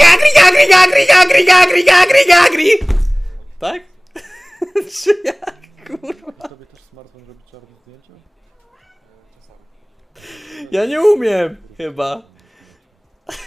Gagri, gagri, gagri, gagri, gagri, gagri, gagri! Tak? Czy jak, kurwa? Ja nie umiem, chyba.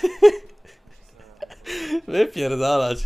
Wypierdalać.